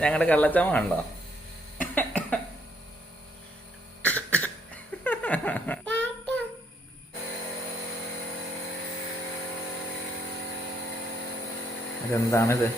ഞങ്ങളുടെ കള്ളച്ചമ്മ കണ്ടോ അതെന്താണിത്?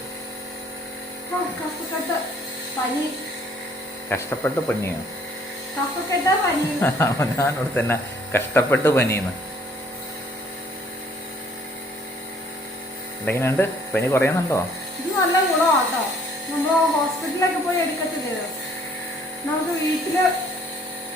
കഷ്ടപ്പെട്ട് പനിയോ? ഞാനിവിടെ തന്നെ കഷ്ടപ്പെട്ട് പനിയെന്ന് എന്തെങ്ങനെയുണ്ട് പനി കുറയുന്നുണ്ടോ? നല്ല ഗുണമാട്ടോ നമ്മൾ ഹോസ്പിറ്റലിലൊക്കെ പോയി എടുക്കത്തില്ലല്ലോ നമുക്ക് വീട്ടിൽ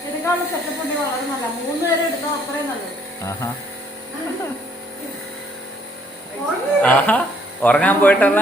എടുക്കാനുള്ള സെറ്റപ്പ് ഉണ്ടെങ്കിൽ വളരെ നല്ല മൂന്ന് പേരെ എടുത്താൽ അത്രയും നല്ലത്. ഉറങ്ങാൻ പോയിട്ടല്ല?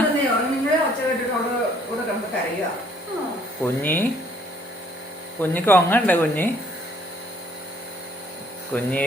കുഞ്ഞി? കുഞ്ഞിക്ക് ഉറങ്ങണ്ടേ കുഞ്ഞി? കുഞ്ഞി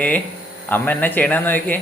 അമ്മ എന്നാ ചെയ്യണമെന്ന് നോക്കി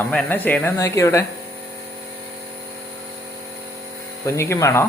അമ്മ എന്നാ ചെയ്യണമെന്ന് നോക്കി ഇവിടെ. കുഞ്ഞിക്കും വേണോ?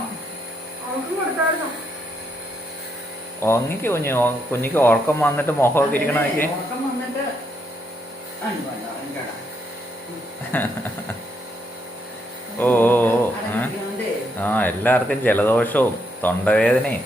ഓങ്ങിക്ക് ഉറങ്ങിക്ക് കുഞ്ഞ് കുഞ്ഞിക്ക് ഉറക്കം വന്നിട്ട് മുഖമൊക്കെ ഇരിക്കണ നോക്കി ഓ ആ എല്ലാവർക്കും ജലദോഷവും തൊണ്ടവേദനയും.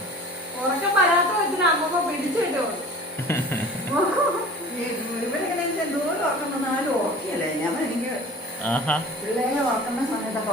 ആഹാ.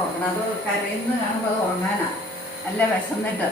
ഉറക്കണം അത് കരയുന്ന കാണുമ്പോൾ അത് ഉറങ്ങാനാ. അല്ല വിശന്നിട്ട്.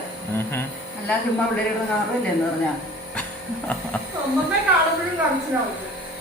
അല്ല ചുമ്മാ പിള്ളേരോട് കാണുമല്ലേ എന്ന് പറഞ്ഞാ? കാണുമ്പോഴും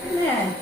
പിന്നെ?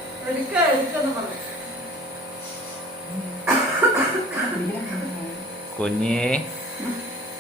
കുഞ്ഞി.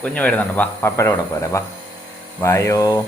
കുഞ്ഞു വരുന്നുണ്ട്. വാ പപ്പയുടെ കൂടെ പോരെ. വാ. വായോ.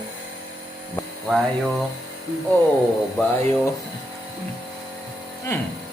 വായോ. ഓ വായോ. ഉം.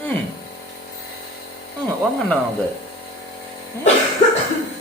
ഉം, ഉറങ്ങണ്ട നമുക്ക്.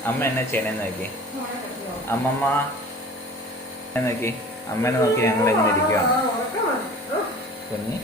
അമ്മ എന്നെ ചെയ്യണേന്ന് നോക്കി. അമ്മമ്മ നോക്കി. അമ്മേനെ നോക്കി ഞങ്ങൾ എങ്ങനെ ഇരിക്കുകയാണ് കുഞ്ഞി.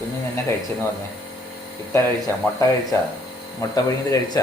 കുഞ്ഞി എന്നെ കഴിച്ചെന്ന് പറഞ്ഞേ. ഇട്ട കഴിച്ച? മുട്ട കഴിച്ച? മുട്ട പിഴിഞ്ഞത് കഴിച്ച?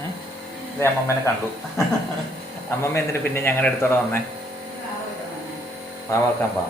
ഏ? അമ്മമ്മേനെ കണ്ടു. അമ്മമ്മ എന്തിനു പിന്നെ ഞങ്ങളുടെ അടുത്തോടെ വന്നേ? വാവാക്കാൻ പാ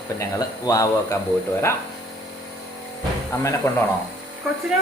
അപ്പം ഞങ്ങൾ വാവാക്കാൻ പോയിട്ട് വരാം. പുറച്ചു കൊണ്ടുപോണോ കൊച്ചിനെ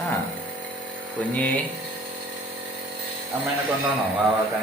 ആ കുഞ്ഞി അമ്മേനെ കൊണ്ടുപോണോ വാവാക്കാൻ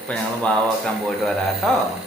ഇപ്പൊ ഞങ്ങൾ വാവാക്കാൻ പോയിട്ട് വരാം കേട്ടോ?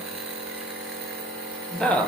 കേട്ടോ?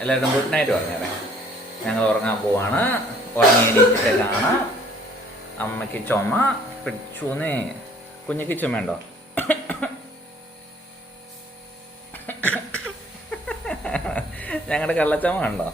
എല്ലാവരും ഗുഡ് നൈറ്റ് പറഞ്ഞേരെ. ഞങ്ങൾ ഉറങ്ങാൻ പോവാണ്. ഉറങ്ങി എണീറ്റിട്ട് കാണാം. അമ്മയ്ക്ക് ചുമ പിടിച്ചൂന്നേ. കുഞ്ഞിക്ക് ചുമയുണ്ടോ ഞങ്ങളുടെ കള്ളച്ചമ കണ്ടോ?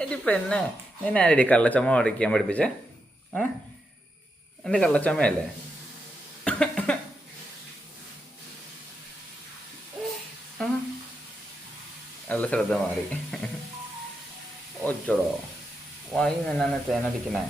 ഇതിപ്പോ എന്നെ നിന്നെ ആരടി കള്ളച്ചമ പഠിക്കാൻ പഠിപ്പിച്ചേ? ആ? എന്റെ കള്ളച്ചമയല്ലേ. നല്ല ശ്രദ്ധ മാറി. ഒച്ചോടോ വായി നിന്നാണ് തേനടിക്കണേ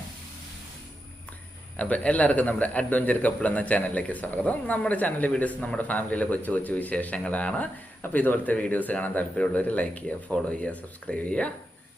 അപ്പം എല്ലാവർക്കും നമ്മുടെ അഡ്വഞ്ചർ കപ്പിൾ എന്ന ചാനലിലേക്ക് സ്വാഗതം. നമ്മുടെ ചാനലിലെ വീഡിയോസ് നമ്മുടെ ഫാമിലിയിലെ കൊച്ചു കൊച്ചു വിശേഷങ്ങളാണ്. അപ്പോൾ ഇതുപോലത്തെ വീഡിയോസ് കാണാൻ താല്പര്യമുള്ളവർ ലൈക്ക് ചെയ്യുക ഫോളോ ചെയ്യുക സബ്സ്ക്രൈബ് ചെയ്യുക.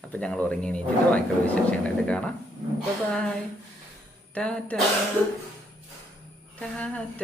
അപ്പം ഞങ്ങൾ ഉറങ്ങി നീറ്റിട്ട് ബാക്കിയുള്ള വിശേഷങ്ങളായിട്ട് കാണാം. Bye tata tata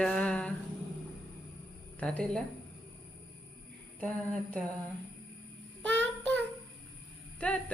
tata tata